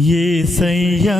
ఏసయ్యా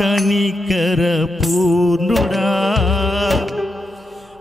కనికర పూర్ణుడా?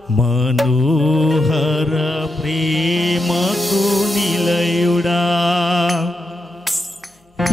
మనోహర ప్రేమకు నిలయుడా?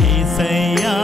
ఏసయ్యా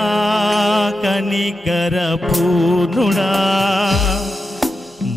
కనికర పూర్ణుడా?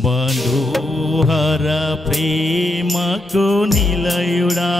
మనోహర ప్రేమకు నిలయుడా?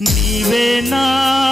నీవే నా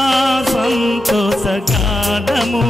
సంతోషగానము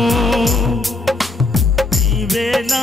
నీవే నా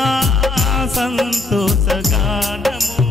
సంతోషగానము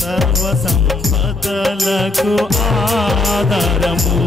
సర్వ సంపదలకు ఆధారము.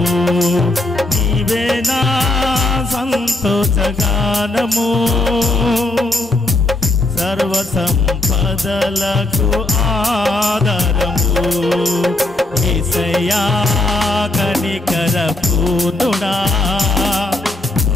నీవే నా సంతోషగానము సర్వ సంపదలకు ఆధారము ఏసయ్యా కనికర పూర్ణుడా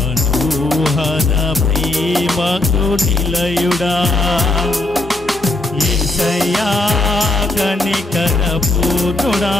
అనుహర ప్రేమకు నిలయుడా. ఏసయ్యా కనికర పూర్ణుడా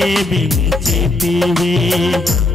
ప్రేమించితివి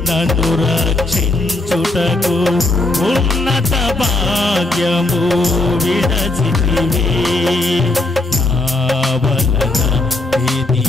నన్ను రక్షించుటకు ఉన్నత భాగ్యము విడచితివి. నా వలన ఏది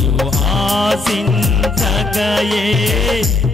ఆశించకయే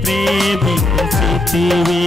ప్రేమించితివి.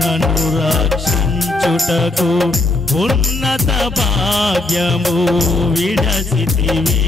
నన్ను రక్షించుటకు ఉన్నత భాగ్యము విడసితివి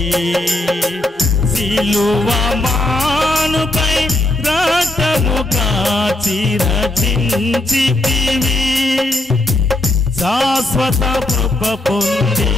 సిలువ మానుపై రక్తము కాచి రచించితివి. శాశ్వత కృప పొంది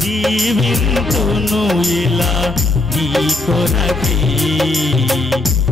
జీవింతును ఇలా నీ కొరకి.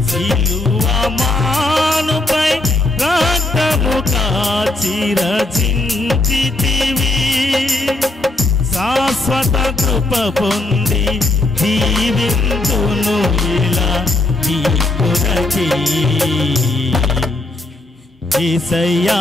సిలువ మానుపై రక్తము కాచి రచించితివి. శాశ్వత కృప పొంది జీవింతును ఇలా నీ కొరకి. ఈసయ్యా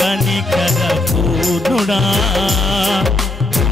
కనికర పూర్ణుడా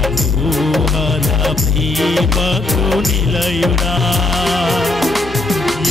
అనుహర ప్రేమకు నిలయుడా.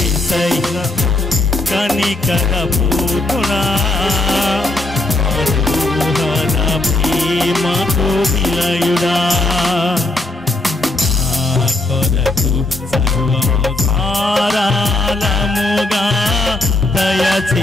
ఈసయ్య కనికర పూర్ణుడా అనుహర ప్రేమకు నిలయుడా. కొరకు దయచేవాడవు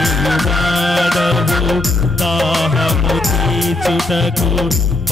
దాహము తీర్చుటకు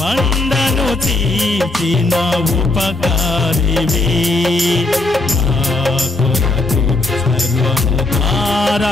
పండను చీచిన ఉపకారివి. నా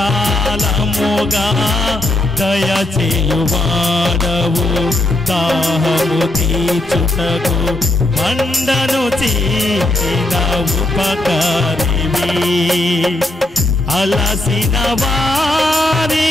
దయ చేయువాడవు దాహము తీర్చుటకు పండను చీచిన ఉపకారివి అలసిన వారి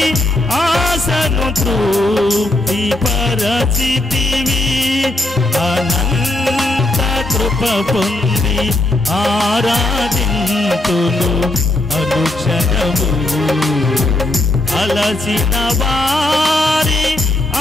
ఆశను తృప్తి పరచితివి అనంత కృప పొంది ఆరాధింతులు అనుక్షణము అలసిన వారి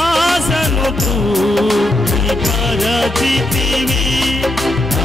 ఆశను తృప్తి పరచితివి.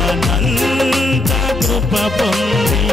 అనంత కృప పొంది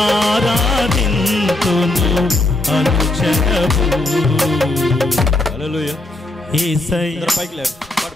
ఆరాధింతును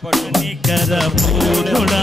పాడు నికర పూర్ణుడా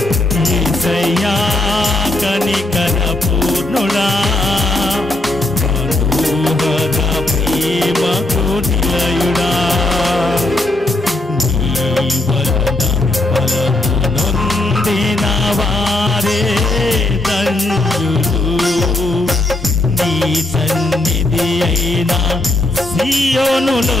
సన్నిధి అయినా సియోనులో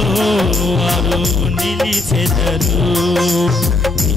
వారు నిలిచెదరు.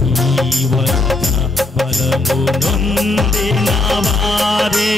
నీ వలన బలము నొందిన వారే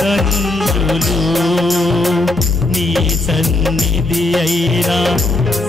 తండ్రులు. నీ సన్నిధి అయినా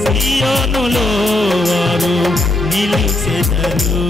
సియోనులో వారు నిలిచెదరు.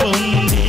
పొంది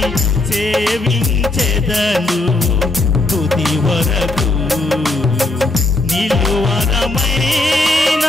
సేవించెదను తుది వరకు. నిలువరమైన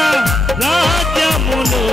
రాజ్యములో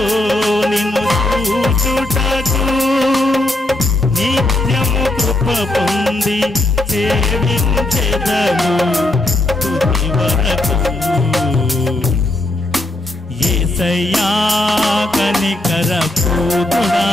నిన్ను చూచుటకు. నిత్యము కృప పొంది సేవించెదను తుది వరకు. ఏసయ్యా కనికర పూతుడా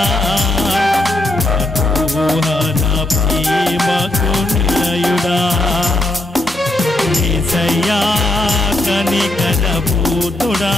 పూతుడా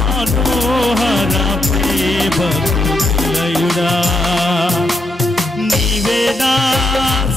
మనోహర ప్రేమకు నిలయుడా నీవేనా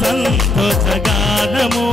సంతోషగానము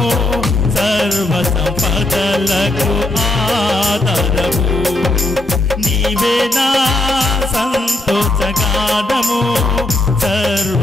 సర్వ సంపదలకు ఆధారము. నీవేనా సంతోషగానము సర్వ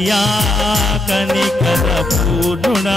దయా కనికర పూర్ణుడా.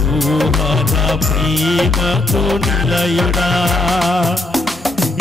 భూహన ప్రేమకు నిలయుడా.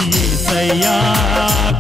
ఏసయ్యా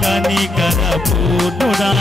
కనికర పూర్ణుడా.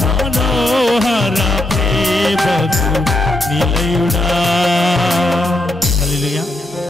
మనోహర ప్రేమకు నిలయుడా.